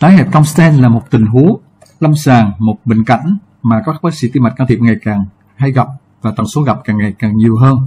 Tái hẹp trong stent là một tình huống lâm sàng, một bệnh cảnh mà các bác sĩ tim mạch can thiệp ngày càng hay gặp và tần số gặp càng ngày càng nhiều hơn.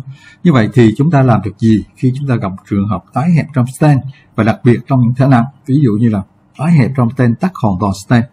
Như vậy thì chúng ta làm được gì khi chúng ta gặp trường hợp tái hẹp trong stent và đặc biệt trong những thể nặng, ví dụ như là tái hẹp trong stent tắc hoàn toàn stent.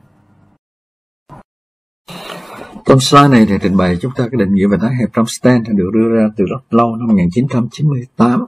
Trong slide này thì trình bày chúng ta cái định nghĩa về tái hẹp trong stent được đưa ra từ rất lâu năm 1998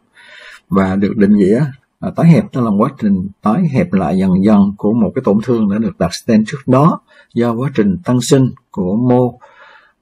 và được định nghĩa à, tái hẹp đó là quá trình tái hẹp lại dần dần của một cái tổn thương đã được đặt stent trước đó do quá trình tăng sinh của mô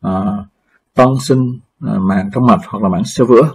à, tăng sinh à, màng trong mạch hoặc là mảng sơ vữa.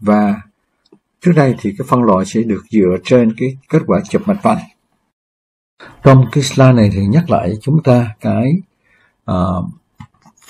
Và trước đây thì cái phân loại sẽ được dựa trên cái kết quả chụp mạch vành. Trong cái slide này thì nhắc lại chúng ta cái à,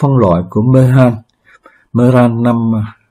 phân loại của meran. Meran năm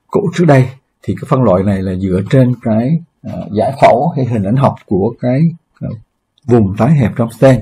cũ trước đây thì cái phân loại này là dựa trên cái uh, giải phẫu hay hình ảnh học của cái uh, vùng tái hẹp trong stent.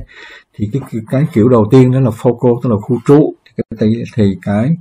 Thì cái cái kiểu đầu tiên đó là focal tức là khu trú. Thì, thì cái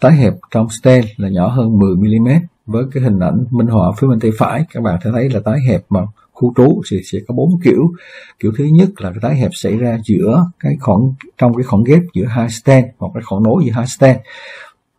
tái hẹp trong stent là nhỏ hơn 10 mm với cái hình ảnh minh họa phía bên tay phải. Các bạn sẽ thấy là tái hẹp mà khu trú thì sẽ có bốn kiểu. Kiểu thứ nhất là cái tái hẹp xảy ra giữa cái khoảng trong cái khoảng ghép giữa hai stent hoặc cái khoảng nối giữa hai stent.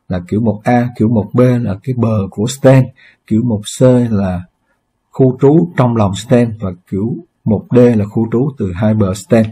Là kiểu 1A, kiểu 1B là cái bờ của stent, kiểu 1C là khu trú trong lòng stent và kiểu 1D là khu trú từ hai bờ stent.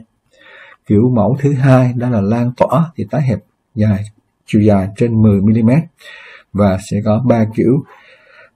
Kiểu mẫu thứ hai đó là lan tỏa thì tái hẹp dài chiều dài trên 10 mm và sẽ có ba kiểu.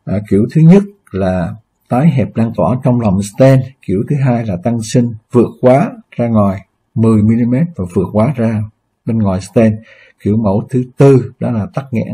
À, kiểu thứ nhất là tái hẹp lan tỏa trong lòng stent, kiểu thứ hai là tăng sinh vượt quá ra ngoài 10 mm và vượt quá ra bên ngoài stent. Kiểu mẫu thứ tư đó là tắc nghẽn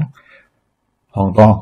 hoàn toàn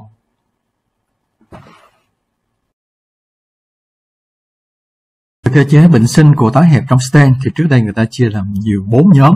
cơ chế bệnh sinh của tái hẹp trong stent thì trước đây người ta chia làm nhiều bốn nhóm.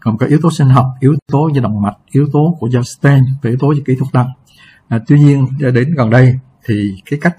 Gồm có yếu tố sinh học yếu tố do động mạch yếu tố của do stent và yếu tố do kỹ thuật đâm à, tuy nhiên đến gần đây thì cái cách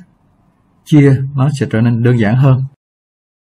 chia nó sẽ trở nên đơn giản hơn.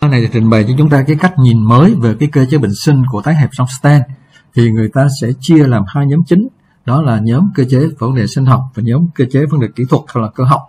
Cái này thì trình bày cho chúng ta cái cách nhìn mới về cái cơ chế bệnh sinh của tái hẹp trong stent. Thì người ta sẽ chia làm hai nhóm chính. Đó là nhóm cơ chế vấn đề sinh học và nhóm cơ chế vấn đề kỹ thuật hoặc là cơ học.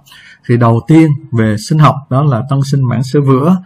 Thì đầu tiên về sinh học đó là tăng sinh mảng sơ vữa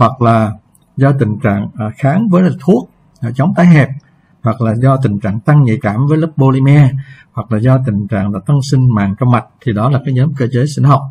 hoặc là do tình trạng à, kháng với thuốc à, chống tái hẹp, hoặc là do tình trạng tăng nhạy cảm với lớp polymer, hoặc là do tình trạng là tăng sinh màng trong mạch, thì đó là cái nhóm cơ chế sinh học.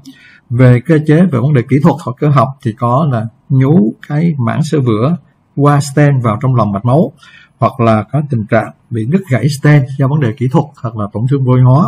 Về cơ chế về vấn đề kỹ thuật hoặc cơ học thì có là nhú cái mảng sơ vữa qua stent vào trong lòng mạch máu, hoặc là có tình trạng bị đứt gãy stent do vấn đề kỹ thuật hoặc là tổn thương vôi hóa,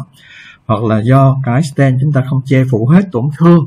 hoặc là do cái stent chúng ta không che phủ hết tổn thương,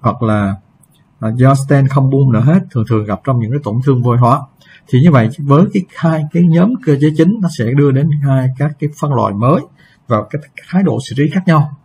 hoặc là Ờ, do stent không buông nữa hết, thường thường gặp trong những cái tổn thương vôi hóa. Thì như vậy, với cái hai cái nhóm cơ chế chính, nó sẽ đưa đến hai các cái phân loại mới và cái thái độ xử lý khác nhau.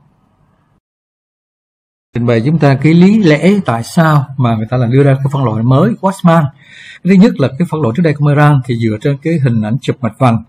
Trình bày chúng ta cái lý lẽ tại sao mà người ta là đưa ra cái phân loại mới, Watchman. Thứ nhất là cái phân loại trước đây của Meran thì dựa trên cái hình ảnh chụp mạch vành.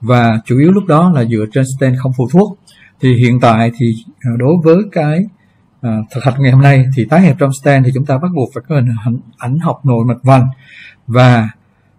Và chủ yếu lúc đó là dựa trên stent không phụ thuốc. Thì hiện tại thì à, đối với cái à, thực hành ngày hôm nay thì tái hẹp trong stand thì chúng ta bắt buộc phải có hình ảnh, ảnh học nội mạch vành và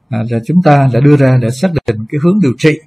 à, là chúng ta đã đưa ra để xác định cái hướng điều trị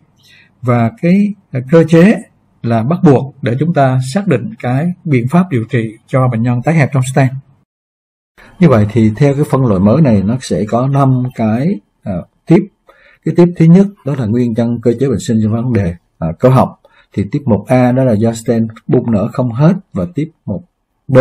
và cái à, cơ chế là bắt buộc để chúng ta xác định cái biện pháp điều trị cho bệnh nhân tái hẹp trong stent. Như vậy thì theo cái phân loại mới này nó sẽ có 5 cái uh, tiếp. Cái tiếp thứ nhất đó là nguyên nhân cơ chế bệnh sinh trong vấn đề uh, cơ học. Thì tiếp 1A đó là do stent bung nở không hết và tiếp b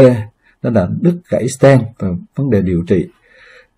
đó là đứt gãy stent và vấn đề điều trị.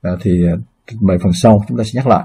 à, thì à, mời phần sau chúng ta sẽ nhắc lại.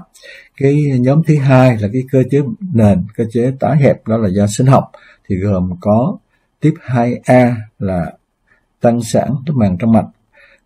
Cái nhóm thứ hai là cái cơ chế nền cơ chế tái hẹp đó là do sinh học. Thì gồm có tiếp 2A là tăng sản lớp màng trong mạch.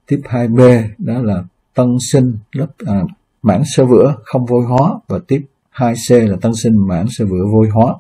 Tiếp 2B đó là tăng sinh lớp à, mảng sơ vữa không vôi hóa. Và tiếp 2C là tăng sinh mảng sơ vữa vôi hóa.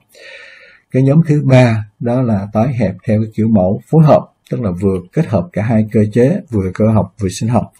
Cái nhóm thứ ba đó là tái hẹp theo cái kiểu mẫu phối hợp tức là vừa kết hợp cả hai cơ chế, vừa cơ học, vừa sinh học.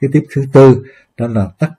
Cái tiếp thứ tư, đó là tắc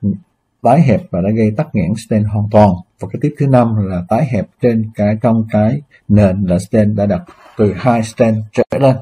tái hẹp và đã gây tắc nghẽn stent hoàn toàn. Và cái tiếp thứ năm là tái hẹp trên cái trong cái nền là stent đã đặt từ hai stent trở lên.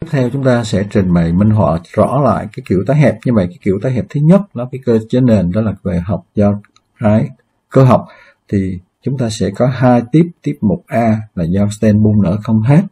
Tiếp theo chúng ta sẽ trình bày minh họa rõ lại cái kiểu tái hẹp. Như vậy, cái kiểu tái hẹp thứ nhất nó cái cơ chế nền, đó là về học do cái cơ học. Thì chúng ta sẽ có hai tiếp. Tiếp một a là do stent bung nở không hết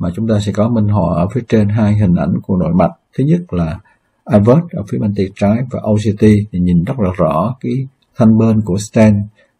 mà chúng ta sẽ có minh họa ở phía trên hai hình ảnh của nội mạch. Thứ nhất là avert ở phía bên tay trái và OCT thì nhìn rất là rõ cái thanh bên của stent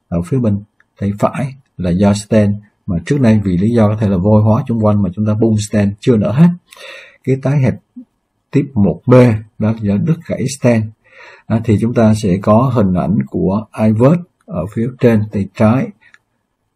ở phía bên tay phải là do stent mà trước nay vì lý do có thể là vôi hóa xung quanh mà chúng ta bung stent chưa nở hết. Cái tái hẹp tiếp 1B đó là đứt gãy stent à, thì chúng ta sẽ có hình ảnh của IVERT ở phía trên tay trái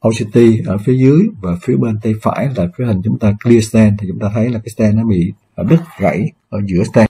OCT ở phía dưới và phía bên tay phải là cái hình chúng ta clear stand thì chúng ta thấy là cái stand nó bị à, đứt gãy ở giữa stand.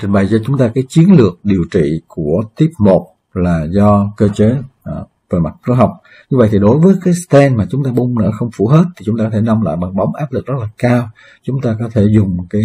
Trình bày cho chúng ta cái chiến lược điều trị của tiếp 1 là do cơ chế à, về mặt cơ học. Như vậy thì đối với cái stand mà chúng ta bung nữa không phủ hết thì chúng ta có thể nông lại bằng bóng áp lực rất là cao. Chúng ta có thể dùng cái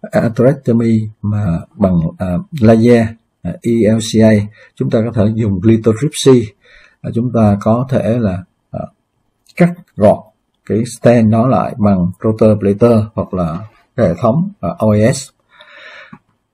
atherectomy mà bằng à, laser à, ELCA chúng ta có thể dùng lithotripsy chúng ta có thể là uh, cắt gọt cái stent nó lại bằng rotor plater hoặc là cái hệ thống ờ, uh, OAS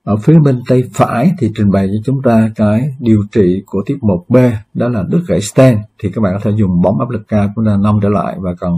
ở phía bên tay phải thì trình bày cho chúng ta cái điều trị của tiếp 1B đó là đứt gãy stent. Thì các bạn có thể dùng bóng áp lực cao chúng ta nông trở lại và cần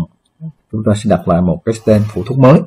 chúng ta sẽ đặt lại một cái stent phụ thuốc mới.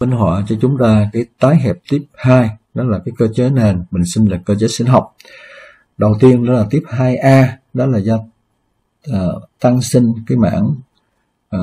Minh họa cho chúng ta cái tái hẹp tiếp 2 đó là cái cơ chế nền. Mình sinh là cơ chế sinh học đầu tiên đó là tiếp 2A đó là do uh, tăng sinh cái mảng uh,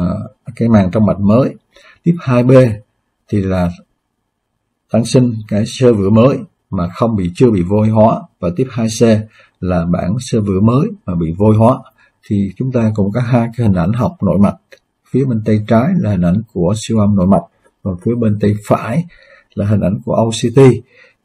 cái màng trong mạch mới. Tiếp 2B thì là tăng sinh cái sơ vữa mới mà không bị chưa bị vôi hóa. Và tiếp 2C là bản sơ vữa mới mà bị vôi hóa. Thì chúng ta cũng có hai cái hình ảnh học nội mạch. Phía bên tay trái là hình ảnh của siêu âm nội mạch và phía bên tay phải là hình ảnh của OCT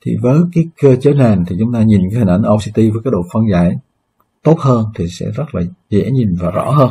thì với cái cơ chế nền thì chúng ta nhìn cái hình ảnh OCT với cái độ phân giải tốt hơn thì sẽ rất là dễ nhìn và rõ hơn.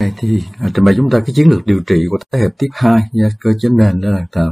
Này thì à, trình bày chúng ta cái chiến lược điều trị của thế hệ tiếp 2 do cơ chế nền đó là à,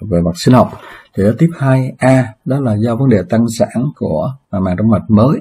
về mặt sinh học. Thì ở tiếp 2A đó là do vấn đề tăng sản của à, màng động mạch mới.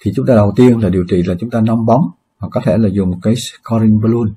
Thì chúng ta đầu tiên là điều trị là chúng ta nong bóng, hoặc có thể là dùng cái scoring balloon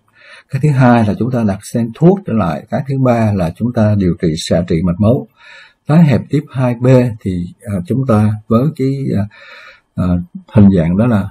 cái thứ hai là chúng ta đặt sen thuốc trở lại. Cái thứ ba là chúng ta điều trị xạ trị mạch máu. Tái hẹp tiếp 2B thì à, chúng ta với cái à, à, hình dạng đó là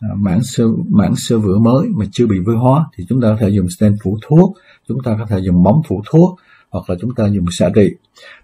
à, mảng sơ mảng sơ vữa mới mà chưa bị vôi hóa thì chúng ta có thể dùng stent phủ thuốc chúng ta có thể dùng bóng phủ thuốc hoặc là chúng ta dùng xạ trị.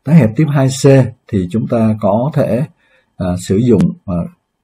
Tái hẹp tiếp 2C thì chúng ta có thể à, sử dụng à,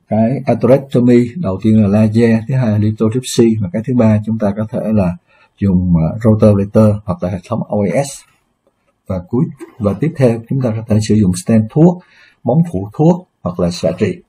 cái atherectomy đầu tiên là laser thứ hai là lithotripsy và cái thứ ba chúng ta có thể là dùng à, rotor laser hoặc là hệ thống OAS và cuối và tiếp theo chúng ta có thể sử dụng stent thuốc bóng phủ thuốc hoặc là xạ trị.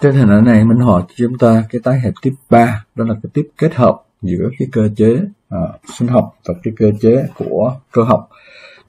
Trên hình ảnh này minh họa cho chúng ta cái tái hẹp tiếp 3 đó là cái tiếp kết hợp giữa cái cơ chế à, sinh học và cái cơ chế của cơ học.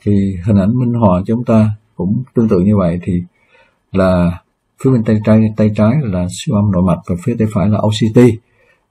Thì hình ảnh minh họa cho chúng ta cũng tương tự như vậy thì là phía bên tay trái tay trái là siêu âm nội mạch và phía tay phải là OCT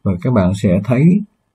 và các bạn sẽ thấy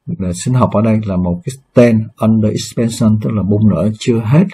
là sinh học ở đây là một cái stent under expansion tức là bung nở chưa hết.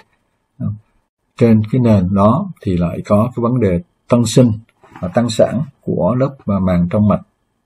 Trên cái nền đó thì lại có cái vấn đề tăng sinh và tăng sản của lớp và màng trong mạch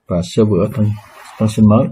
và sơ vữa tăng, tăng sinh mới.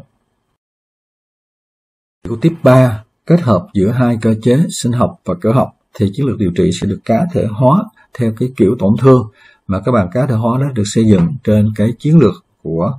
Điều tiếp 3 kết hợp giữa hai cơ chế sinh học và cơ học thì chiến lược điều trị sẽ được cá thể hóa theo cái kiểu tổn thương mà các bạn cá thể hóa đó được xây dựng trên cái chiến lược của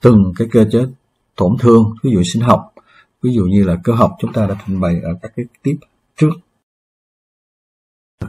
từng cái cơ chế tổn thương ví dụ sinh học ví dụ như là cơ học chúng ta đã trình bày ở các cái tiếp trước.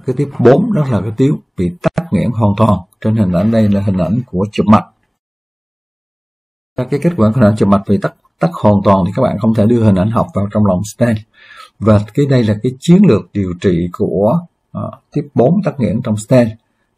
Cái tiếp 4 đó là cái tiếp bị tắc nghẽn hoàn toàn trên hình ảnh đây là hình ảnh của chụp mạch cái kết quả của hình ảnh chụp mạch bị tắc tắc hoàn toàn thì các bạn không thể đưa hình ảnh học vào trong lòng stent và cái đây là cái chiến lược điều trị của uh, tiếp 4 tắc nghẽn trong stent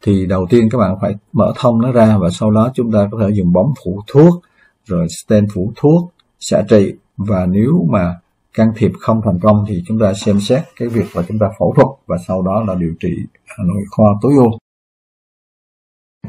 thì đầu tiên các bạn phải mở thông nó ra và sau đó chúng ta có thể dùng bóng phủ thuốc rồi stent phủ thuốc xạ trị. Và nếu mà can thiệp không thành công thì chúng ta xem xét cái việc là chúng ta phẫu thuật và sau đó là điều trị nội khoa tối ưu.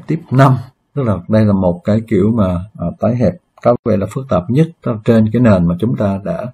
Tiếp 5 tức là đây là một cái kiểu mà à, tái hẹp có vẻ là phức tạp nhất trên cái nền mà chúng ta đã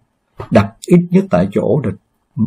đặt ít nhất tại chỗ được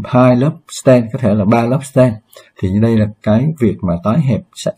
hai lớp stent có thể là ba lớp stent thì như đây là cái việc mà tái hẹp sẽ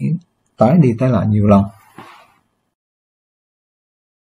tái đi tái lại nhiều lần.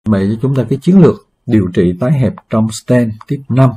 Vậy cho chúng ta cái chiến lược điều trị tái hẹp trong stent tiếp 5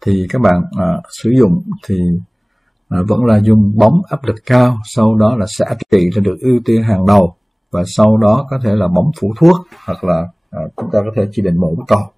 thì các bạn à, sử dụng thì à, vẫn là dùng bóng áp lực cao sau đó là xạ trị là được ưu tiên hàng đầu. Và sau đó có thể là bóng phủ thuốc hoặc là à, chúng ta có thể chỉ định mổ cầu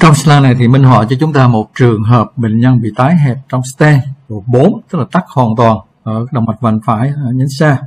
trong slide này thì minh họa cho chúng ta một trường hợp bệnh nhân bị tái hẹp trong stent độ 4, tức là tắc hoàn toàn ở động mạch vành phải nhánh xa.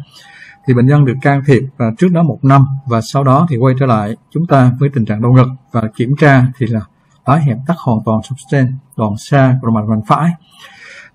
Thì bệnh nhân được can thiệp à, trước đó một năm và sau đó thì quay trở lại chúng ta với tình trạng đau ngực và kiểm tra thì là tái hẹp tắc hoàn toàn trong stent đoạn xa của động mạch vành phải.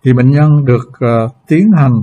Thì bệnh nhân được uh, tiến hành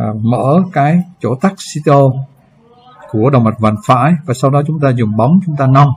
uh, mở cái chỗ tắc cito của động mạch vành phải và sau đó chúng ta dùng bóng chúng ta nong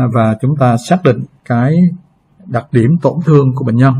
À, và chúng ta xác định cái đặc điểm tổn thương của bệnh nhân.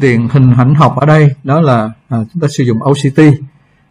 Tiền hình ảnh học ở đây đó là à, chúng ta sử dụng OCT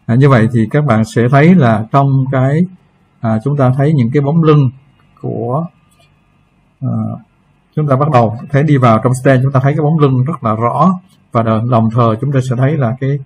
à, như vậy thì các bạn sẽ thấy là trong cái à, chúng ta thấy những cái bóng lưng của à, chúng ta bắt đầu thấy đi vào trong stent chúng ta thấy cái bóng lưng rất là rõ. Và đồng thời chúng ta sẽ thấy là cái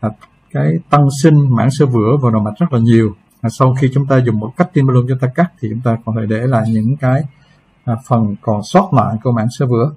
à, cái tăng sinh mảng sơ vữa vào động mạch rất là nhiều. À, sau khi chúng ta dùng một cách timbalum chúng ta cắt thì chúng ta còn phải để lại những cái phần còn sót lại của mảng sơ vữa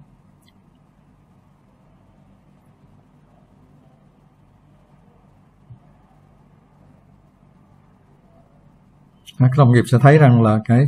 các đồng nghiệp sẽ thấy rằng là cái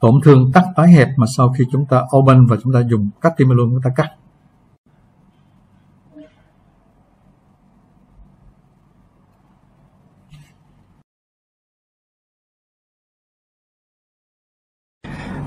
tổn thương tắc tái hẹp mà sau khi chúng ta open và chúng ta dùng cắt timbalum chúng ta cắt.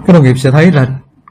Các đồng nghiệp sẽ thấy là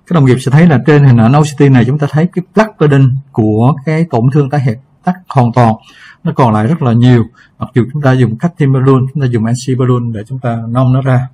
các đồng nghiệp sẽ thấy là trên hình ảnh OCT này chúng ta thấy cái plaque burden của cái tổn thương tái hẹp tắc hoàn toàn. Nó còn lại rất là nhiều. Mặc dù chúng ta dùng cutting balloon, chúng ta dùng NC balloon để chúng ta nong nó ra.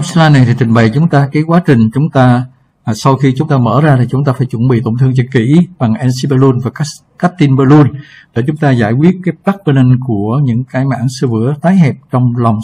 Trong slide này thì trình bày chúng ta cái quá trình chúng ta à, sau khi chúng ta mở ra thì chúng ta phải chuẩn bị tổn thương cho kỹ bằng NC balloon và cutting balloon để chúng ta giải quyết cái plug của những cái mảng sơ vữa tái hẹp trong lòng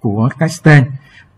của cái stent.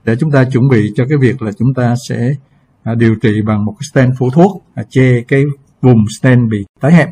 Để chúng ta chuẩn bị cho cái việc là chúng ta sẽ à, điều trị bằng một cái stent phẫu thuốc à, che cái vùng stent bị tái hẹp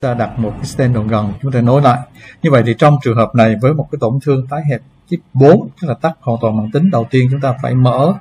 ta đặt một cái stent đồng gần chúng ta nối lại. Như vậy thì trong trường hợp này với một cái tổn thương tái hẹp chip 4 tức là tắt hoàn toàn bằng tính đầu tiên chúng ta phải mở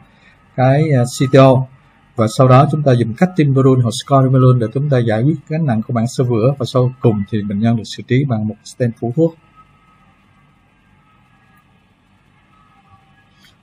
cái à, CTO và sau đó chúng ta dùng cách tim balloon hoặc score balloon để chúng ta giải quyết gánh nặng của bản sơ vữa và sau cùng thì bệnh nhân được xử trí bằng một stent phủ thuốc.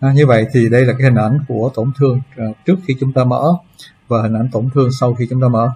À, như vậy thì đây là cái hình ảnh của tổn thương à, trước khi chúng ta mở và hình ảnh tổn thương sau khi chúng ta mở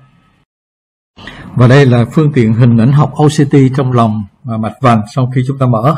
và đây là phương tiện hình ảnh học OCT trong lòng và mạch vành sau khi chúng ta mở.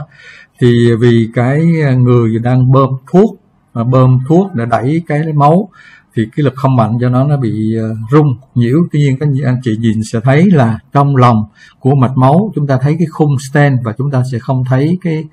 Thì vì cái người đang bơm thuốc và bơm thuốc để đẩy cái lấy máu thì cái lực không mạnh cho nó nó bị à, rung nhiễu. Tuy nhiên các anh chị nhìn sẽ thấy là trong lòng của mạch máu chúng ta thấy cái khung stent và chúng ta sẽ không thấy cái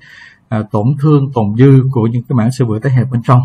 à, tổn thương tồn dư của những cái mảng sơ vữa tái hẹp bên trong.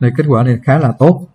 Đây kết quả này khá là tốt.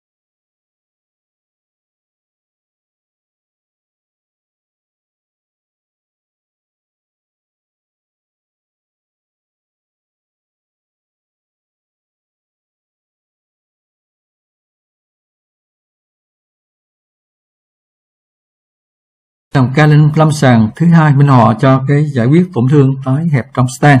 Làm ca lên lâm sàng thứ hai bên họ cho cái giải quyết tổn thương tái hẹp trong stent.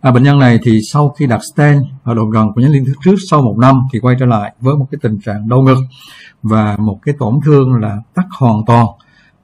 và bệnh nhân này thì sau khi đặt stent ở độ gần của nhánh liên trước sau một năm thì quay trở lại với một cái tình trạng đau ngực và một cái tổn thương là tắt hoàn toàn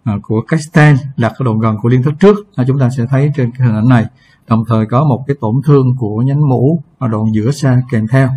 à, của cái stent đặt ở độ gần của liên thức trước. À, chúng ta sẽ thấy trên cái hình ảnh này đồng thời có một cái tổn thương của nhánh mũ ở đoạn giữa xa kèm theo.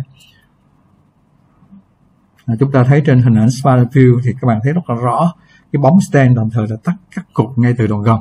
À, chúng ta thấy trên hình ảnh spider view thì các bạn thấy rất là rõ cái bóng stand đồng thời là tắt các cục ngay từ đoạn gồng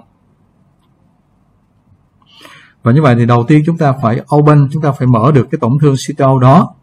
và như vậy thì đầu tiên chúng ta phải open chúng ta phải mở được cái tổn thương CTO đó.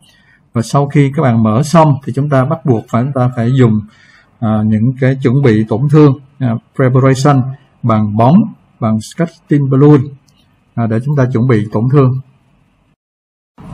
Và sau khi các bạn mở xong thì chúng ta bắt buộc phải chúng ta phải dùng à, những cái chuẩn bị tổn thương à, preparation bằng bóng bằng scratching balloon à, để chúng ta chuẩn bị tổn thương.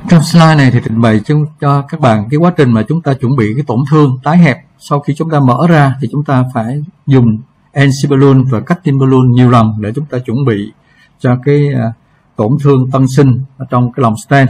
Trong slide này thì trình bày cho các bạn cái quá trình mà chúng ta chuẩn bị cái tổn thương tái hẹp sau khi chúng ta mở ra thì chúng ta phải dùng NC balloon và cutting balloon nhiều lần để chúng ta chuẩn bị cho cái à, tổn thương tân sinh ở trong cái lòng stent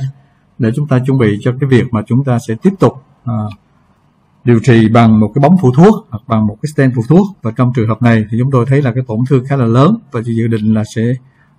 để chúng ta chuẩn bị cho cái việc mà chúng ta sẽ tiếp tục à, điều trị bằng một cái bóng phụ thuốc hoặc bằng một cái stent phụ thuốc. Và trong trường hợp này thì chúng tôi thấy là cái tổn thương khá là lớn và dự định là sẽ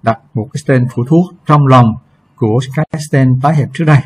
đặt một cái stent phụ thuốc trong lòng của cái stent tái hẹp trước đây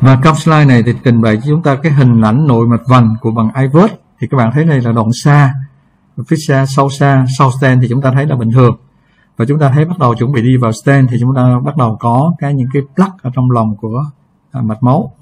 và trong slide này thì trình bày cho chúng ta cái hình ảnh nội mạch vành của bằng iVert. Thì các bạn thấy đây là đoạn xa. Phía xa sâu xa sau stand thì chúng ta thấy là bình thường. Và chúng ta thấy bắt đầu chuẩn bị đi vào stand thì chúng ta bắt đầu có cái những cái plug ở trong lòng của à, mạch máu.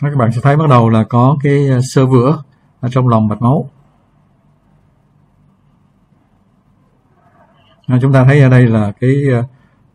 Các bạn sẽ thấy bắt đầu là có cái à, sơ vữa ở trong lòng mạch máu. Chúng ta thấy ở đây là cái à,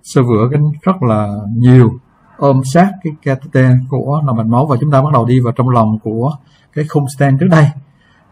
sơ vữa cái rất là nhiều. Ôm sát cái catheter của lòng mạch máu và chúng ta bắt đầu đi vào trong lòng của cái khung stent trước đây.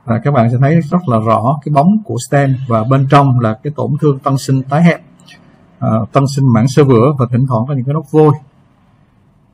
Và các bạn sẽ thấy rất là rõ cái bóng của stent và bên trong là cái tổn thương tăng sinh tái hẹp à, tăng sinh mảng sơ vữa và thỉnh thoảng có những cái nốt vôi.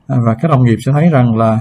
À, và các đồng nghiệp sẽ thấy rằng là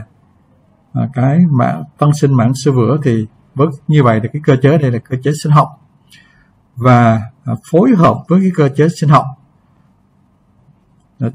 à, cái mà tăng sinh mảng sơ vữa thì với như vậy thì cái cơ chế đây là cơ chế sinh học. Và à, phối hợp với cái cơ chế sinh học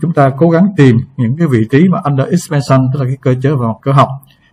chúng ta cố gắng tìm những cái vị trí mà under expansion, tức là cái cơ chế vào mặt cơ học.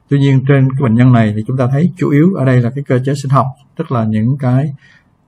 Tuy nhiên trên cái bệnh nhân này thì chúng ta thấy chủ yếu ở đây là cái cơ chế sinh học, tức là những cái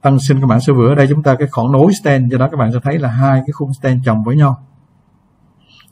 tăng sinh các bạn sơ vữa ở đây chúng ta cái khoảng nối stent, do đó các bạn sẽ thấy là hai cái khung stent chồng với nhau.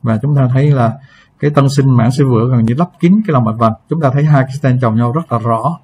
Và chúng ta thấy là cái tăng sinh mảng sơ vữa gần như lấp kín cái lòng mạch vành. Chúng ta thấy hai cái stent chồng nhau rất là rõ.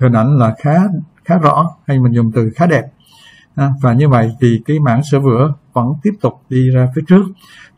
Hình ảnh là khá khá rõ, hay mình dùng từ khá đẹp à, và như vậy thì cái mảng sơ vữa vẫn tiếp tục đi ra phía trước.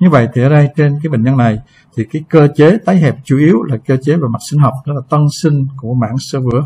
Như vậy thì ở đây trên cái bệnh nhân này thì cái cơ chế tái hẹp chủ yếu là cơ chế về mặt sinh học đó là tăng sinh của mảng sơ vữa.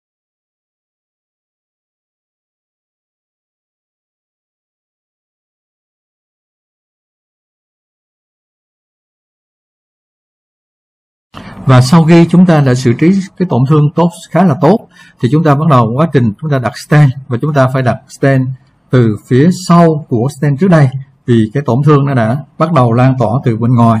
Và sau khi chúng ta đã xử trí cái tổn thương tốt, khá là tốt, thì chúng ta bắt đầu quá trình chúng ta đặt stent. Và chúng ta phải đặt stent từ phía sau của stent trước đây, vì cái tổn thương nó đã bắt đầu lan tỏa từ bên ngoài.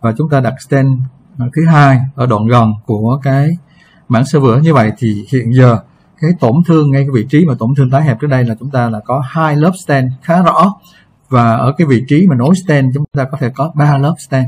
Và chúng ta đặt stent thứ hai ở đoạn gần của cái mảng sơ vữa. Như vậy thì hiện giờ cái tổn thương, ngay cái vị trí mà tổn thương tái hẹp trước đây là chúng ta là có hai lớp stent khá rõ. Và ở cái vị trí mà nối stent, chúng ta có thể có ba lớp stent.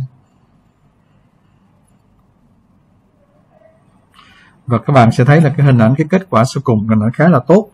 Và các bạn sẽ thấy là cái hình ảnh cái kết quả sau cùng là nó khá là tốt.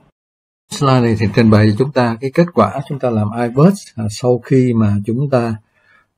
Slide này thì trình bày cho chúng ta cái kết quả chúng ta làm iVert à, sau khi mà chúng ta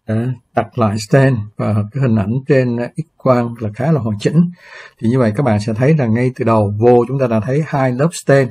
đã đặt lại stand và cái hình ảnh trên x quang là khá là hoàn chỉnh. Thì như vậy các bạn sẽ thấy là ngay từ đầu vô chúng ta đã thấy hai lớp stand.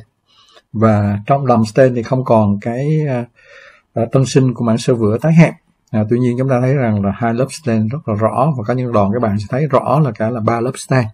Và trong lòng stand thì không còn cái à, à tân sinh của mảng sơ vữa tái hẹp. À, tuy nhiên chúng ta thấy rằng là hai lớp stand rất là rõ và có những đoạn các bạn sẽ thấy rõ là cả là ba lớp stand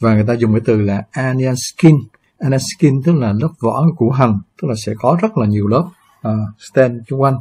và người ta dùng cái từ là anion skin. Anion skin tức là lớp vỏ của hành tức là sẽ có rất là nhiều lớp à, uh, stent xung quanh.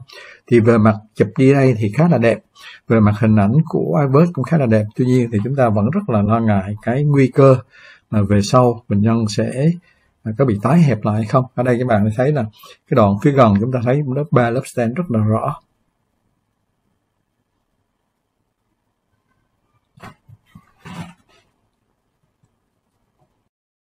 Thì về mặt chụp DNA thì khá là đẹp. Về mặt hình ảnh của iVert cũng khá là đẹp. Tuy nhiên thì chúng ta vẫn rất là lo ngại cái nguy cơ mà về sau bệnh nhân sẽ à, có bị tái hẹp lại hay không. Ở đây các bạn thấy là cái đoạn phía gần chúng ta thấy lớp ba lớp stent rất là rõ.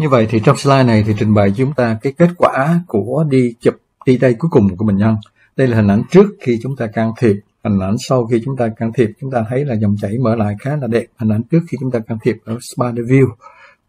Như vậy thì trong slide này thì trình bày chúng ta cái kết quả của đi chụp đi đây cuối cùng của bệnh nhân. Đây là hình ảnh trước khi chúng ta can thiệp, hình ảnh sau khi chúng ta can thiệp chúng ta thấy là dòng chảy mở lại khá là đẹp. Hình ảnh trước khi chúng ta can thiệp ở spider view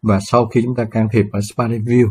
và sau khi chúng ta can thiệp ở spider view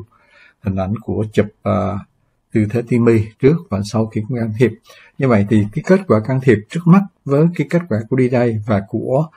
hình ảnh của chụp uh, tư thế timi trước và sau khi can thiệp. Như vậy thì cái kết quả can thiệp trước mắt với cái kết quả của đi đây và của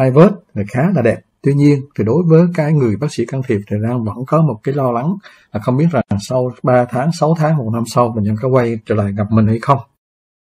IVERT là khá là đẹp Tuy nhiên thì đối với cái người bác sĩ can thiệp thì đang vẫn có một cái lo lắng là không biết rằng sau 3 tháng, 6 tháng, một năm sau bệnh nhân có quay trở lại gặp mình hay không.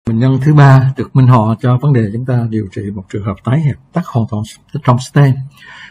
Bệnh nhân thứ ba được minh họa cho vấn đề chúng ta điều trị một trường hợp tái hẹp tắc hoàn toàn trong stent.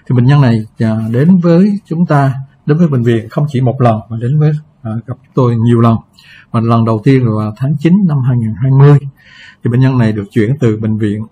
Thì bệnh nhân này à, đến với chúng ta, đến với bệnh viện không chỉ một lần mà đến với à, gặp tôi nhiều lần. Và lần đầu tiên là vào tháng 9 năm 2020 thì bệnh nhân này được chuyển từ bệnh viện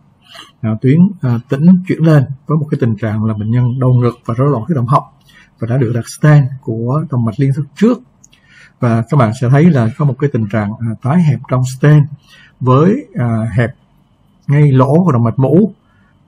à, tuyến à, tỉnh chuyển lên với một cái tình trạng là bệnh nhân đau ngực và rối loạn huyết động học và đã được đặt stent của động mạch liên thức trước. Và các bạn sẽ thấy là có một cái tình trạng à, tái hẹp trong stent với à, hẹp ngay lỗ của động mạch mũ.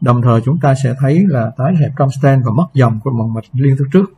Đồng thời chúng ta sẽ thấy là tái hẹp trong stent và mất dòng của động mạch liên thức trước.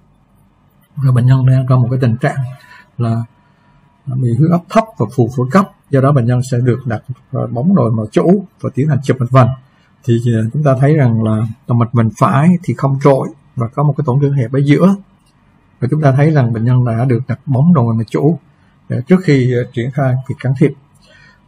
Và bệnh nhân đang có một cái tình trạng là bị huyết áp thấp và phù phổi cấp. Do đó bệnh nhân sẽ được đặt à, bóng nồi màu chủ và tiến hành chụp mạch vành thì ờ, chúng ta thấy rằng là động mạch vành phải thì không trội và có một cái tổn thương hẹp ở giữa. Và chúng ta thấy rằng bệnh nhân đã được đặt bóng đồng mạch chủ ờ, trước khi ờ, triển khai việc can thiệp.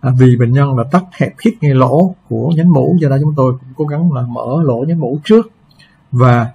À, vì bệnh nhân là tắc hẹp khít ngay lỗ của nhánh mũ do đó chúng tôi cũng cố gắng là mở lỗ nhánh mũ trước. Và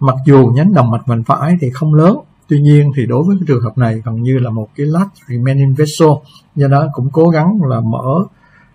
mặc dù nhánh động mạch vành phải thì không lớn tuy nhiên thì đối với cái trường hợp này gần như là một cái last remaining vessel do đó cũng cố gắng là mở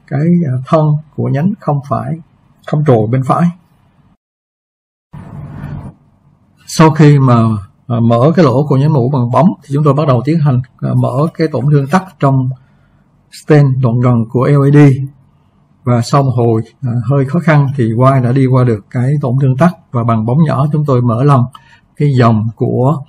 cái thân của nhánh không phải không trổ bên phải. Sau khi mà à, mở cái lỗ của nhánh mũ bằng bóng thì chúng tôi bắt đầu tiến hành à, mở cái tổn thương tắc trong stent đoạn gần của LED và sau một hồi à, hơi khó khăn thì Y đã đi qua được cái tổn thương tắc và bằng bóng nhỏ chúng tôi mở lòng cái dòng của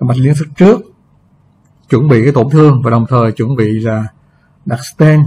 mạch liên thức trước chuẩn bị cái tổn thương và đồng thời chuẩn bị là đặt stent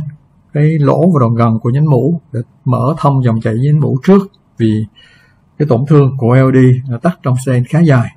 cái lỗ và đoạn gần của nhánh mũ để mở thông dòng chảy nhánh mũ trước vì cái tổn thương của LD là trong stent khá dài.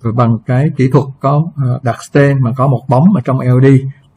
Và bằng cái kỹ thuật có à, đặt stent mà có một bóng ở trong LD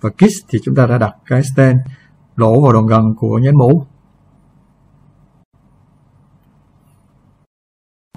và KISS thì chúng ta đã đặt cái stent lỗ vào đoạn gần của nhánh mũ.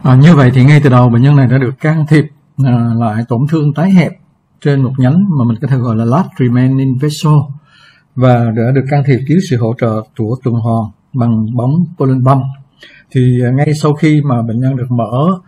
À, như vậy thì ngay từ đầu bệnh nhân này đã được can thiệp à, lại tổn thương tái hẹp trên một nhánh mà mình có thể gọi là last remaining vessel và đã được can thiệp dưới sự hỗ trợ của tuần hoàn bằng bóng pollen thì à, ngay sau khi mà bệnh nhân được mở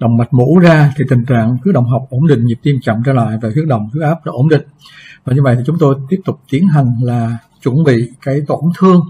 động mạch mũ ra, thì tình trạng huyết động học ổn định, nhịp tim chậm trở lại và huyết động huyết áp đã ổn định. Và như vậy thì chúng tôi tiếp tục tiến hành là chuẩn bị cái tổn thương,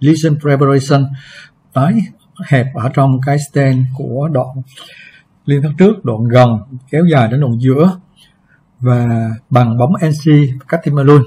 lesion preparation, tái hẹp ở trong cái stent của đoạn liên thất trước, đoạn gần, kéo dài đến đoạn giữa và bằng bóng NC Catimalun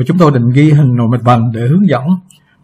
và chúng tôi định ghi hình nội mạch vành để hướng dẫn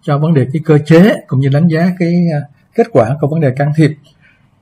cho vấn đề cái cơ chế cũng như đánh giá cái à, kết quả của vấn đề can thiệp.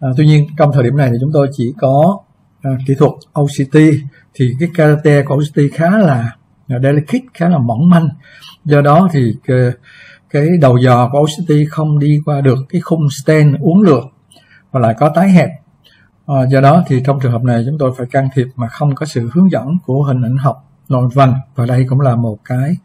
À, tuy nhiên trong thời điểm này thì chúng tôi chỉ có à, kỹ thuật OCT thì cái karate của OCT khá là, à, delicate khá là mỏng manh. Do đó thì cái, cái đầu dò của OCT không đi qua được cái khung stent uốn lượt và lại có tái hẹp. À, do đó thì trong trường hợp này chúng tôi phải can thiệp mà không có sự hướng dẫn của hình ảnh học nội văn và đây cũng là một cái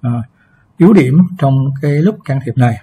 à, yếu điểm trong cái lúc can thiệp này.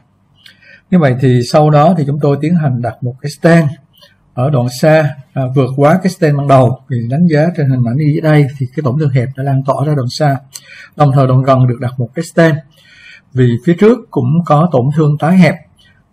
Như vậy thì sau đó thì chúng tôi tiến hành đặt một cái stand ở đoạn xa à, vượt quá cái stand ban đầu. Thì đánh giá trên hình ảnh như đây thì cái tổn thương hẹp đã lan tỏa ra đoạn xa. Đồng thời đoạn gần được đặt một cái stand vì phía trước cũng có tổn thương tái hẹp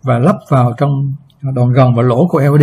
và lắp vào trong đoạn gần và lỗ của LD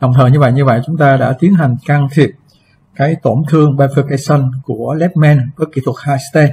đồng thời như vậy như vậy chúng ta đã tiến hành can thiệp cái tổn thương bifurcation của Lepman với kỹ thuật high stent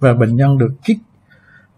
và bệnh nhân được kích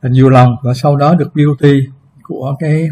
nhiều lần và sau đó được BOT của cái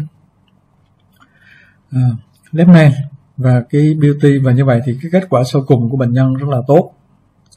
à, uh, Lepman và cái BOT và như vậy thì cái kết quả sau cùng của bệnh nhân rất là tốt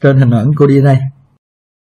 trên hình ảnh của DNA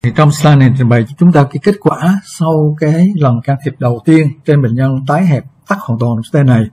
thì trong slide này trình bày cho chúng ta cái kết quả sau cái lần can thiệp đầu tiên trên bệnh nhân tái hẹp tắt hoàn toàn stent này.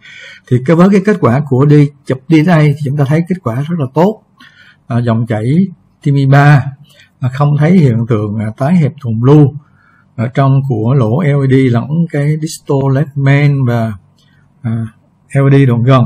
Thì cái với cái kết quả của đi chụp DNA thì chúng ta thấy kết quả rất là tốt à, dòng chảy TIMI 3 à, không thấy hiện tượng à, tái hẹp thùng lưu ở trong của lỗ LED lẫn cái distal left main và à, LED đoạn gần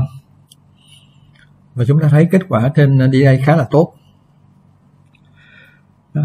và chúng ta thấy kết quả trên DA khá là tốt.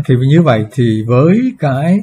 Thì như vậy thì với cái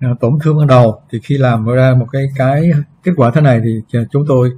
à, tổn thương ban đầu thì khi làm ra một cái cái kết quả thế này thì chúng tôi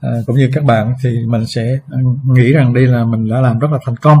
à, cũng như các bạn thì mình sẽ à, nghĩ rằng đây là mình đã làm rất là thành công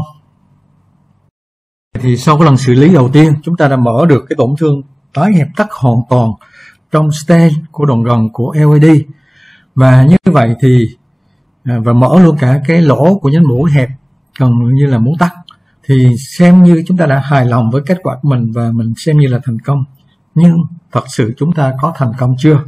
thì sau cái lần xử lý đầu tiên, chúng ta đã mở được cái tổn thương tái hẹp tắc hoàn toàn trong stent của đoạn gần của LED và như vậy thì à, và mở luôn cả cái lỗ của nhánh mũi hẹp gần như là muốn tắt. Thì xem như chúng ta đã hài lòng với kết quả của mình và mình xem như là thành công. Nhưng thật sự chúng ta có thành công chưa?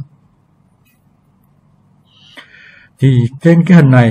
Thì trên cái hình này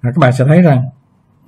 à, các bạn sẽ thấy rằng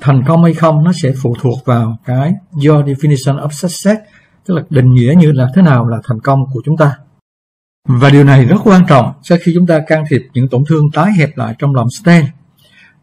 thành công hay không nó sẽ phụ thuộc vào cái your definition of success tức là định nghĩa như là thế nào là thành công của chúng ta. Và điều này rất quan trọng sau khi chúng ta can thiệp những tổn thương tái hẹp lại trong lòng stent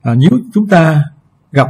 à, nếu chúng ta gặp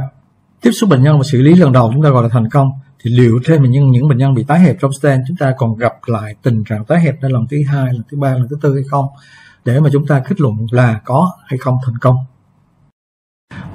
tiếp xúc bệnh nhân và xử lý lần đầu chúng ta gọi là thành công thì liệu thêm bệnh nhân những bệnh nhân bị tái hẹp trong stent chúng ta còn gặp lại tình trạng tái hẹp lần thứ hai lần thứ ba lần thứ tư hay không? Để mà chúng ta kết luận là có hay không thành công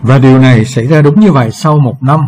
và điều này xảy ra đúng như vậy sau một năm,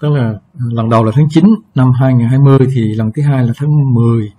tức là lần đầu là tháng 9 năm 2020 thì lần thứ hai là tháng 10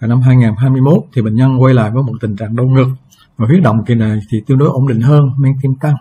năm 2021 thì bệnh nhân quay lại với một tình trạng đau ngực và huyết động kỳ này thì tương đối ổn định hơn, men tim tăng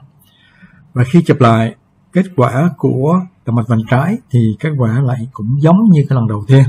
và khi chụp lại, kết quả của động mạch vành trái thì kết quả lại cũng giống như cái lần đầu tiên,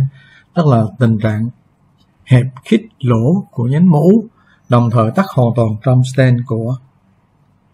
tức là tình trạng hẹp khít lỗ của nhánh mũ, đồng thời tắt hoàn toàn trong stent của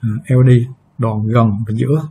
à, LD đoạn gần và giữa.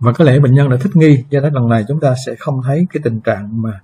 Và có lẽ bệnh nhân đã thích nghi do đó lần này chúng ta sẽ không thấy cái tình trạng mà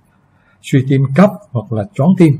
suy tim cấp hoặc là choáng tim.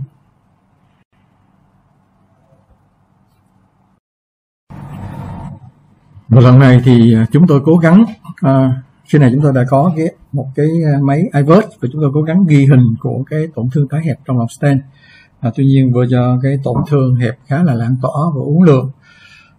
Và lần này thì à, chúng tôi cố gắng à, khi này chúng tôi đã có cái một cái à, máy iVert và chúng tôi cố gắng ghi hình của cái tổn thương tái hẹp trong lòng stent. À, tuy nhiên vừa do cái tổn thương hẹp khá là lan tỏa và uống lượng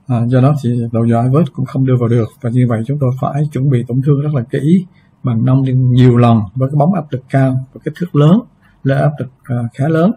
à, do đó thì đầu dò iVert cũng không đưa vào được. Và như vậy chúng tôi phải chuẩn bị tổn thương rất là kỹ bằng nông nhiều lần với cái bóng áp lực cao và kích thước lớn là áp lực à, khá lớn.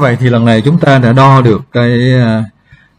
Vậy thì lần này chúng ta đã đo được cái à,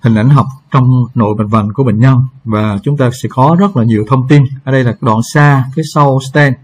hình ảnh học trong nội mạch vành của bệnh nhân và chúng ta sẽ có rất là nhiều thông tin. Ở đây là đoạn xa phía sau stent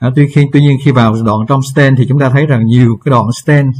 à, tuy khi tuy nhiên khi vào đoạn trong stent thì chúng ta thấy rằng nhiều cái đoạn stent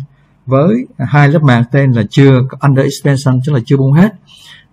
với hai lớp màng stent là chưa under expansion tức là chưa bung hết.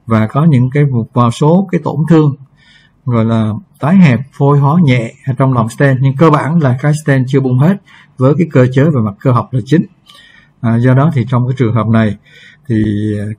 Và có những cái một vào số cái tổn thương gọi là tái hẹp phôi hóa nhẹ trong lòng stent nhưng cơ bản là cái stent chưa bung hết với cái cơ chế về mặt cơ học là chính. À, do đó thì trong cái trường hợp này thì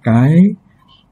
cái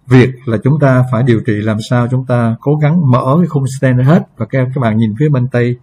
việc là chúng ta phải điều trị làm sao chúng ta cố gắng mở cái khung stent hết và các các bạn nhìn phía bên tay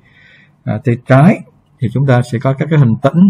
à, tay trái thì chúng ta sẽ có các cái hình tĩnh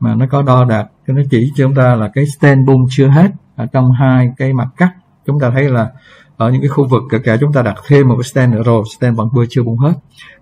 mà nó có đo đạt cái nó chỉ cho chúng ta là cái stand boom chưa hết ở trong hai cái mặt cắt. Chúng ta thấy là ở những cái khu vực kể cả chúng ta đặt thêm một cái stand nữa rồi stand vẫn chưa bung hết.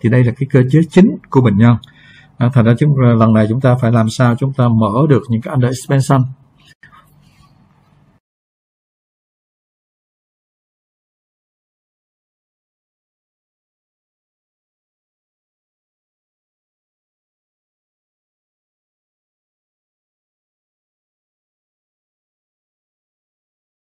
Thì đây là cái cơ chế chính của bệnh nhân. À, thành ra chúng lần này chúng ta phải làm sao chúng ta mở được những cái under expansion.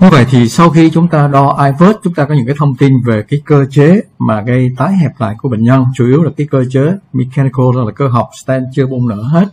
Như vậy thì sau khi chúng ta đo IVERT, chúng ta có những cái thông tin về cái cơ chế mà gây tái hẹp lại của bệnh nhân. Chủ yếu là cái cơ chế mechanical là cơ học stent chưa bung nở hết.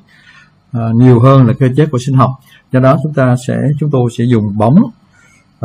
À, nhiều hơn là cơ chế của sinh học. Do đó chúng ta sẽ chúng tôi sẽ dùng bóng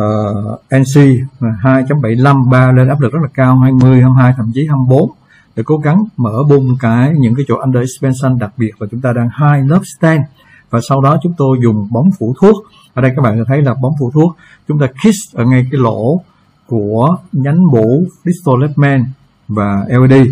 uh, NC 2.75 3 lên áp lực rất là cao 20, 22 thậm chí 24 để cố gắng mở bung cái những cái chỗ under expansion đặc biệt là chúng ta đang hai lớp stent và sau đó chúng tôi dùng bóng phủ thuốc ở đây các bạn thấy là bóng phụ thuốc chúng ta kiss ở ngay cái lỗ của nhánh mũ distal left main và LED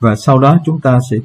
và sau đó chúng ta sẽ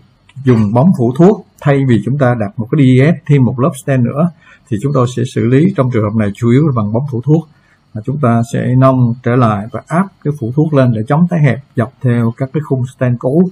dùng bóng phủ thuốc thay vì chúng ta đặt một cái DES thêm một lớp stent nữa, thì chúng tôi sẽ xử lý. Trong trường hợp này chủ yếu là bằng bóng phủ thuốc và chúng ta sẽ nông trở lại và áp cái phủ thuốc lên để chống tái hẹp dọc theo các cái khung stent cũ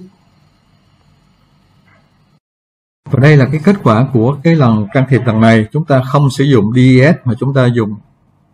và đây là cái kết quả của cái lần can thiệp lần này. Chúng ta không sử dụng DES mà chúng ta dùng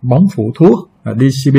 bóng phụ thuốc DCB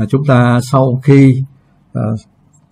Là chúng ta sau khi uh,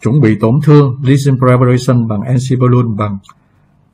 chuẩn bị tổn thương lesion preparation bằng NC balloon bằng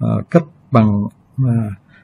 uh, cách bằng à,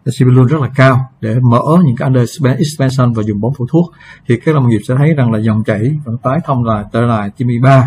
uh, balloon rất là cao để mở những cái under expansion và dùng bóng phụ thuốc. Thì các đồng nghiệp sẽ thấy rằng là dòng chảy vẫn tái thông lại trở lại TMI 3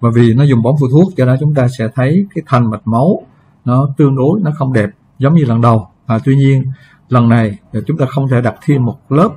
và vì nó dùng bóng phụ thuốc cho nên chúng ta sẽ thấy cái thành mạch máu nó tương đối, nó không đẹp giống như lần đầu. Và tuy nhiên, lần này chúng ta không thể đặt thêm một lớp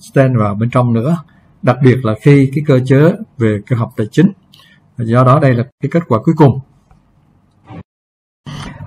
stent vào bên trong nữa. Đặc biệt là khi cái cơ chế về cơ học tài chính. À, do đó đây là cái kết quả cuối cùng.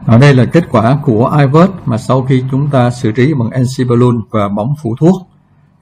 Ở đây là kết quả của IVERT mà sau khi chúng ta xử trí bằng NC balloon và bóng phụ thuốc,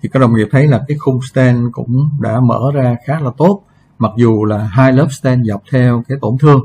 thì các đồng nghiệp thấy là cái khung stent cũng đã mở ra khá là tốt, mặc dù là hai lớp stent dọc theo cái tổn thương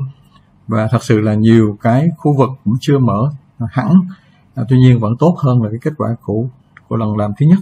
và thật sự là nhiều cái khu vực cũng chưa mở hẳn. À, tuy nhiên vẫn tốt hơn là cái kết quả của của lần làm thứ nhất.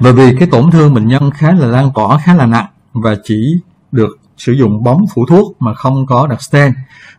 Bởi vì cái tổn thương bệnh nhân khá là lan tỏa khá là nặng và chỉ được sử dụng bóng phụ thuốc mà không có đặt stent.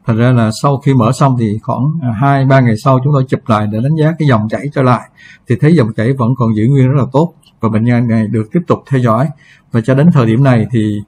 Thật ra là sau khi mở xong thì khoảng à, hai ba ngày sau chúng tôi chụp lại để đánh giá cái dòng chảy trở lại. Thì thấy dòng chảy vẫn còn giữ nguyên rất là tốt và bệnh nhân này được tiếp tục theo dõi. Và cho đến thời điểm này thì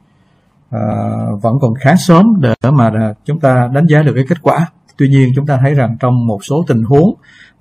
à, vẫn còn khá sớm để mà chúng ta đánh giá được cái kết quả. Tuy nhiên chúng ta thấy rằng trong một số tình huống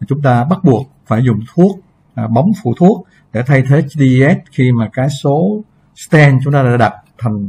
chúng ta bắt buộc phải dùng thuốc à, bóng phụ thuốc để thay thế ds khi mà cái số stent chúng ta đã đặt thành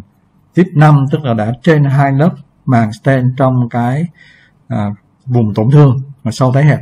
tiếp 5 tức là đã trên hai lớp màng stent trong cái à, vùng tổn thương và sau tái hẹp.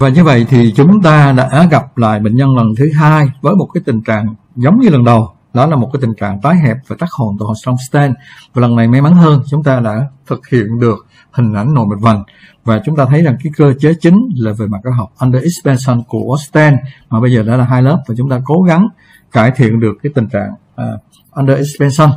Và như vậy thì chúng ta đã gặp lại bệnh nhân lần thứ hai với một cái tình trạng giống như lần đầu. Đó là một cái tình trạng tái hẹp và tắc hoàn toàn trong stent. Và lần này may mắn hơn chúng ta đã thực hiện được hình ảnh nội mạch vành. Và chúng ta thấy rằng cái cơ chế chính là về mặt cơ học under expansion của stent. Mà bây giờ đã là hai lớp và chúng ta cố gắng cải thiện được cái tình trạng à, under expansion.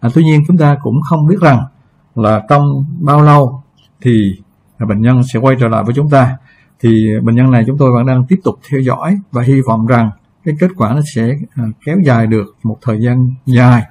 À, tuy nhiên chúng ta cũng không biết rằng là trong bao lâu thì bệnh nhân sẽ quay trở lại với chúng ta. Thì bệnh nhân này chúng tôi vẫn đang tiếp tục theo dõi và hy vọng rằng cái kết quả nó sẽ à, kéo dài được một thời gian dài.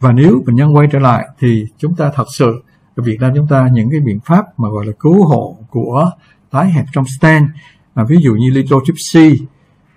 Và nếu bệnh nhân quay trở lại thì chúng ta thật sự ở Việt Nam chúng ta những cái biện pháp mà gọi là cứu hộ của tái hẹp trong stent à, ví dụ như lithotripsy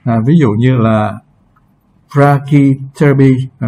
à, ví dụ như là brachytherapy à,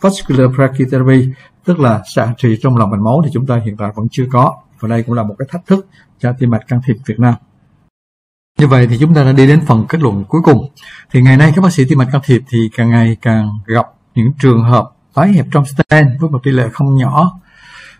vascular brachytherapy tức là xạ trị trong lòng mạch máu thì chúng ta hiện tại vẫn chưa có và đây cũng là một cái thách thức cho tim mạch can thiệp Việt Nam như vậy thì chúng ta đã đi đến phần kết luận cuối cùng. Thì ngày nay các bác sĩ tim mạch can thiệp thì càng ngày càng gặp những trường hợp tái hẹp trong stent với một tỷ lệ không nhỏ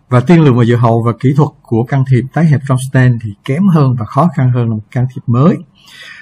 và tiên lượng và dự hậu và kỹ thuật của can thiệp tái hẹp trong stent thì kém hơn và khó khăn hơn là một can thiệp mới.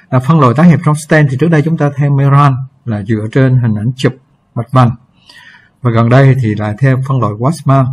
À, phân loại tái hẹp trong stent thì trước đây chúng ta theo Meran là dựa trên hình ảnh chụp mạch vành và gần đây thì lại theo phân loại Wasman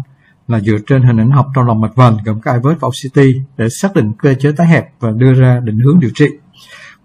là dựa trên hình ảnh học trong lòng mạch vành gồm các IVET và OCT để xác định cơ chế tái hẹp và đưa ra định hướng điều trị.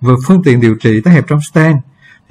Về phương tiện điều trị tái hẹp trong stent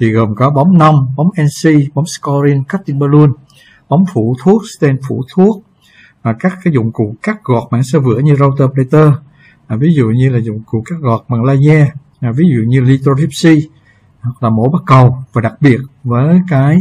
thì gồm có bóng nông, bóng NC, bóng scoring, cutting balloon, bóng phủ thuốc, stent phủ thuốc và các cái dụng cụ cắt gọt mảng sơ vữa như router plater, à, ví dụ như là dụng cụ cắt gọt bằng laser, à, ví dụ như lithotripsy hoặc là mổ bắt cầu và đặc biệt với cái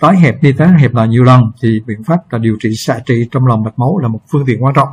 tái hẹp đi tái hẹp là nhiều lần, thì biện pháp là điều trị xạ trị trong lòng mạch máu là một phương tiện quan trọng.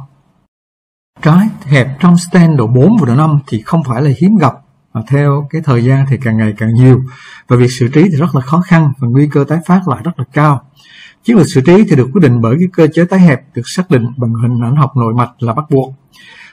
Cái hẹp trong stent độ 4 và độ 5 thì không phải là hiếm gặp và theo cái thời gian thì càng ngày càng nhiều và việc xử trí thì rất là khó khăn và nguy cơ tái phát lại rất là cao. Chiến lược xử trí thì được quyết định bởi cái cơ chế tái hẹp được xác định bằng hình ảnh học nội mạch là bắt buộc.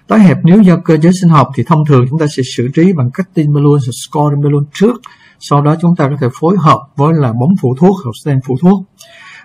Tái hẹp nếu do cơ chế sinh học thì thông thường chúng ta sẽ xử trí bằng cutting balloon và scoring balloon trước. Sau đó chúng ta có thể phối hợp với là bóng phụ thuốc hoặc stent phụ thuốc.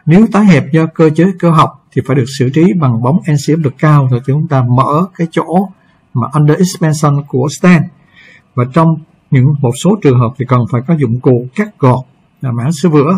Nếu tái hẹp do cơ chế cơ học thì phải được xử trí bằng bóng NCF lực cao. Rồi chúng ta mở cái chỗ mà under expansion của stent. Và trong những một số trường hợp thì cần phải có dụng cụ cắt gọt. Là mảng sữa vữa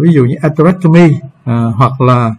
ví dụ như atherectomy à, hoặc là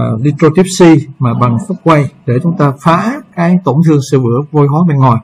à, lithotripsy mà bằng phút quay để chúng ta phá cái tổn thương sơ vữa vôi hóa bên ngoài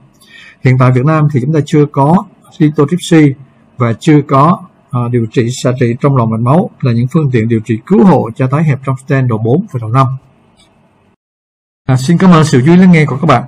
hiện tại Việt Nam thì chúng ta chưa có lithotripsy và chưa có uh, điều trị xạ trị trong lòng mạch máu là những phương tiện điều trị cứu hộ cho tái hẹp trong stent độ 4 và độ 5. À, xin cảm ơn sự chú ý lắng nghe của các bạn.